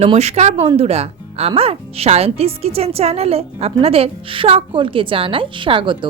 নমস্কার বন্ধুরা, আমার সায়ন্তিস কিচেন চ্যানেলে আপনাদের সকলকে জানাই স্বাগত।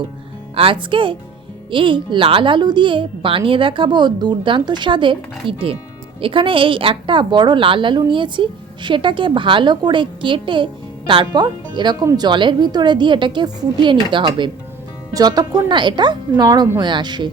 আজকে এই লাল আলু দিয়ে বানিয়ে দেখাবো দুর্দান্ত স্বাদের পিঠে। এখানে এই একটা বড় লাল আলু নিয়েছি, সেটাকে ভালো করে কেটে তারপর এরকম জলের ভিতরে দিয়ে এটাকে ফুটিয়ে নিতে হবে। যতক্ষণ না এটা নরম হয়ে আসে।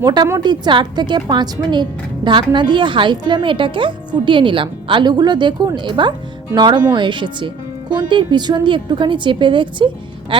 মোটামুটি চার থেকে পাঁচ মিনিট ঢাকনা দিয়ে হাই ফ্লেমে এটাকে ফুটিয়ে নিলাম। আলুগুলো দেখুন, এবার নরম হয়ে এসেছে। খুন্তির পিছন দিয়ে একটুখানি চেপে দেখছি,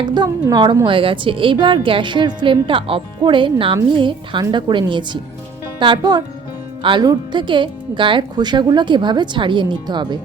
একদম নরম হয়ে গেছে। এইবার গ্যাসের ফ্লেমটা অফ করে নামিয়ে ঠান্ডা করে নিয়েছি। তারপর আলুর থেকে গায়ের খোসাগুলোকে এভাবে ছাড়িয়ে নিতে হবে।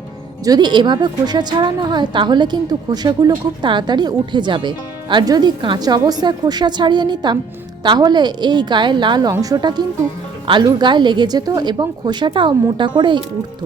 যদি এভাবে খোসা ছাড়ানো হয়, তাহলে কিন্তু খোসাগুলো খুব তাড়াতাড়ি উঠে যাবে। আর যদি কাঁচা অবস্থায় খোসা ছাড়িয়ে নিতাম তাহলে এই গায়ের লাল অংশটা কিন্তু আলুর গায়ে লেগে যেত এবং খোসাটাও মোটা করেই উঠত।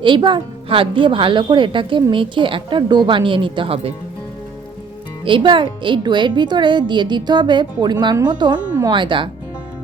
এইবার হাত দিয়ে ভালো করে এটাকে মেখে একটা ডো বানিয়ে নিতে হবে। এইবার এই ডোয়ের ভিতরে দিয়ে দিতে হবে পরিমাণ মতন ময়দা।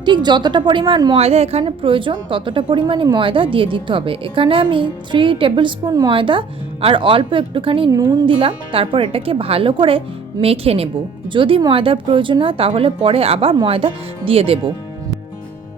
ঠিক যতটা পরিমাণ ময়দা এখানে প্রয়োজন, ততটা পরিমাণে ময়দা দিয়ে দিতে হবে। এখানে আমি থ্রি টেবিল স্পুন ময়দা আর অল্প একটুখানি নুন দিলাম, তারপর এটাকে ভালো করে মেখে নেব। যদি ময়দার প্রয়োজন হয়, তাহলে পরে আবার ময়দা দিয়ে দেব।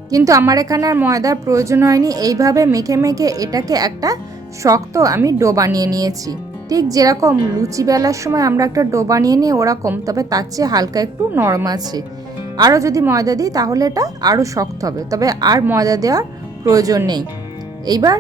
কিন্তু আমার এখানে আর ময়দার প্রয়োজন হয়নি, এইভাবে মেখে মেখে এটাকে একটা শক্ত আমি ডো বানিয়ে নিয়েছি। ঠিক যেরকম লুচি বেলার সময় আমরা একটা ডো বানিয়ে নিই, ওরকম, তবে তার চেয়ে হালকা একটু নরম আছে। আরও যদি ময়দা দিই, তাহলে এটা আরও শক্ত হবে। তবে আর ময়দা দেওয়ার প্রয়োজন নেই। এইবার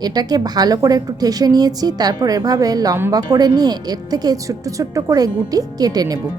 এটাকে ভালো করে একটু ঠেসে নিয়েছি, তারপর এভাবে লম্বা করে নিয়ে এর থেকে ছোট্ট ছোট্ট করে গুটি কেটে নেব।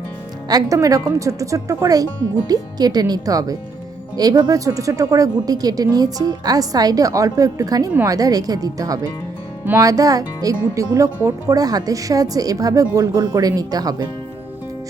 একদম এরকম ছোট্ট ছোট্ট করেই গুটি কেটে নিতে হবে। এইভাবে ছোট ছোট করে গুটি কেটে নিয়েছি, আর সাইডে অল্প একটুখানি ময়দা রেখে দিতে হবে। ময়দা এই গুটিগুলো কোট করে হাতের সাহায্যে এভাবে গোল গোল করে নিতে হবে।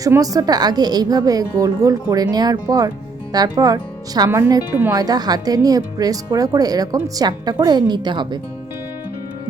সমস্তটা আগে এইভাবে গোল গোল করে নেওয়ার পর, তারপর সামান্য একটু ময়দা হাতে নিয়ে প্রেস করে করে এরকম চ্যাপটা করে নিতে হবে।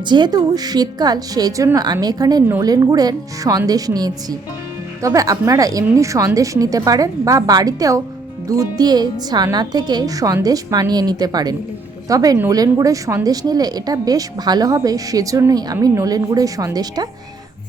যেহেতু শীতকাল, সেই জন্য আমি এখানে নলেন গুড়ের সন্দেশ নিয়েছি। তবে আপনারা এমনি সন্দেশ নিতে পারেন বা বাড়িতেও দুধ দিয়ে ছানা থেকে সন্দেশ বানিয়ে নিতে পারেন। তবে নলেন গুড়ের সন্দেশ নিলে এটা বেশ ভালো হবে, সেজন্যই আমি নলেন গুড়ের সন্দেশটা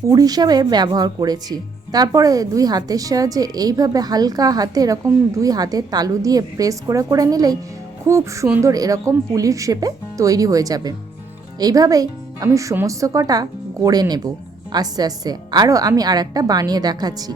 পুর হিসাবে ব্যবহার করেছি। তারপরে দুই হাতের সাহায্যে এইভাবে হালকা হাতে এরকম দুই হাতে তালু দিয়ে প্রেস করে করে নিলেই খুব সুন্দর এরকম পুলির শেপে তৈরি হয়ে যাবে। এইভাবেই আমি সমস্ত কটা গড়ে নেব। আস্তে আস্তে আরও আমি আর একটা বানিয়ে দেখাচ্ছি।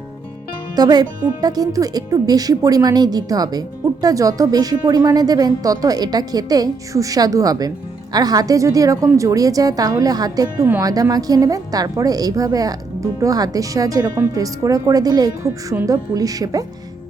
তবে পুরটা কিন্তু একটু বেশি পরিমাণেই দিতে হবে। পুরটা যত বেশি পরিমাণে দেবেন, তত এটা খেতে সুস্বাদু হবে। আর হাতে যদি এরকম জড়িয়ে যায়, তাহলে হাতে একটু ময়দা মাখিয়ে নেবেন। তারপরে এইভাবে দুটো হাতের সাহায্যে এরকম প্রেস করে করে দিলে খুব সুন্দর পুলিশ শেপে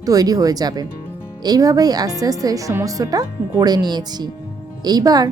তৈরি হয়ে যাবে। এইভাবেই আস্তে আস্তে সমস্তটা গড়ে নিয়েছি। এইবার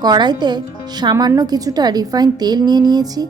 কড়াইতে সামান্য কিছুটা রিফাইন তেল নিয়ে নিয়েছি।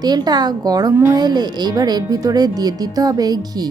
তেলটা গরম হয়ে এলে এইবার এর ভিতরে দিয়ে দিতে হবে ঘি।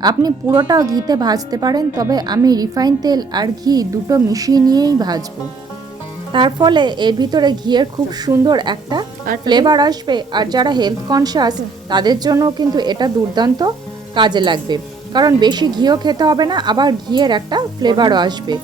আপনি পুরোটাও ঘিতে ভাজতে পারেন, তবে আমি রিফাইন তেল আর ঘি দুটো মিশিয়ে নিয়েই ভাজবো। তার ফলে এর ভিতরে ঘিয়ের খুব সুন্দর একটা ফ্লেভার আসবে। আর যারা হেলথ কনসিয়াস তাদের জন্য কিন্তু এটা দুর্দান্ত কাজে লাগবে। কারণ বেশি ঘিও খেতে হবে না আবার ঘিয়ের একটা ফ্লেভারও আসবে।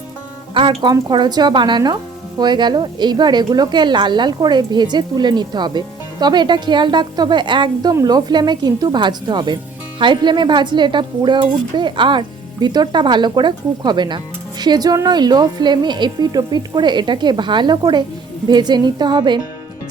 আর কম খরচেও বানানো হয়ে গেল। এইবার এগুলোকে লাল লাল করে ভেজে তুলে নিতে হবে। তবে এটা খেয়াল রাখতে হবে একদম লো ফ্লেমে কিন্তু ভাজতে হবে। হাই ফ্লেমে ভাজলে এটা পুড়ে উঠবে আর ভিতরটা ভালো করে কুক হবে না। সেজন্যই লো ফ্লেমে এপিট ওপিট করে এটাকে ভালো করে ভেজে নিতে হবে,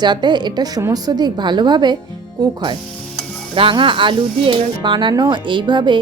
যাতে এটা সমস্ত দিক ভালোভাবে কুক হয়। রাঙা আলু দিয়ে বানানো এইভাবে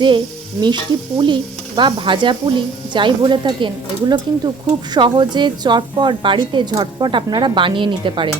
যে মিষ্টি পুলি বা ভাজা পুলি যাই বলে থাকেন, এগুলো কিন্তু খুব সহজে চটপট বাড়িতে ঝটপট আপনারা বানিয়ে নিতে পারেন।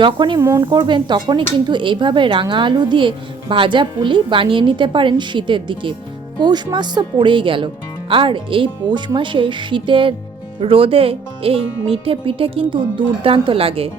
যখনই মন করবেন তখনই কিন্তু এইভাবে রাঙা আলু দিয়ে ভাজা পুলি বানিয়ে নিতে পারেন শীতের দিকে। পৌষ মাস তো পড়েই গেল। আর এই পৌষ মাসে শীতের রোদে এই মিঠে পিঠে কিন্তু দুর্দান্ত লাগে।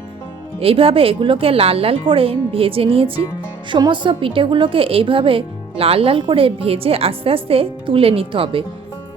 এইভাবে এগুলোকে লাল লাল করে ভেজে নিয়েছি। সমস্ত পিঠেগুলোকে এইভাবে লাল লাল করে ভেজে আস্তে আস্তে তুলে নিতে হবে।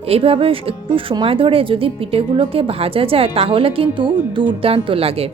এইভাবে একটু সময় ধরে যদি পিঠেগুলোকে ভাজা যায় তাহলে কিন্তু দুর্দান্ত লাগে।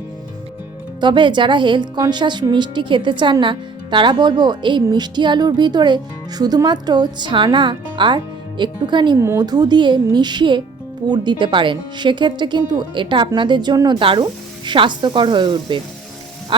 তবে যারা হেলথ কনসাস মিষ্টি খেতে চান না, তারা বলব এই মিষ্টি আলুর ভিতরে শুধুমাত্র ছানা আর একটুখানি মধু দিয়ে মিশিয়ে পুর দিতে পারেন। সেক্ষেত্রে কিন্তু এটা আপনাদের জন্য দারুণ স্বাস্থ্যকর হয়ে উঠবে।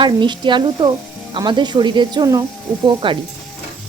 আর মিষ্টি আলু তো আমাদের শরীরের জন্য উপকারী।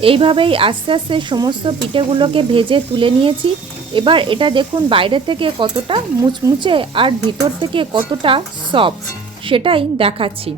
এইভাবেই আস্তে আস্তে সমস্ত পিঠেগুলোকে ভেজে তুলে নিয়েছি। এবার এটা দেখুন বাইরে থেকে কতটা মুচমুচে আর ভিতর থেকে কতটা সফট, সেটাই দেখাচ্ছি।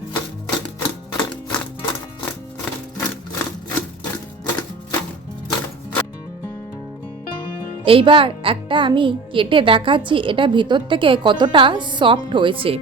এইবার একটা আমি কেটে দেখাচ্ছি এটা ভিতর থেকে কতটা সফট হয়েছে।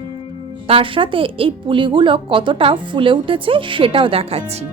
তার সাথে এই পুলিগুলো কতটা ফুলে উঠেছে সেটাও দেখাচ্ছি।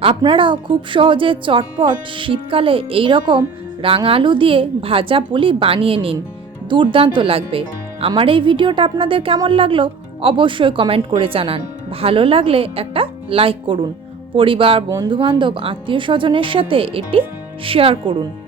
আপনারাও খুব সহজে চটপট শীতকালে এই রকম রাঙা আলু দিয়ে ভাজা পুলি বানিয়ে নিন। দুর্দান্ত লাগবে। আমার এই ভিডিওটা আপনাদের কেমন লাগল অবশ্যই কমেন্ট করে জানান। ভালো লাগলে একটা লাইক করুন। পরিবার, বন্ধুবান্ধব, আত্মীয় স্বজনের সাথে এটি শেয়ার করুন।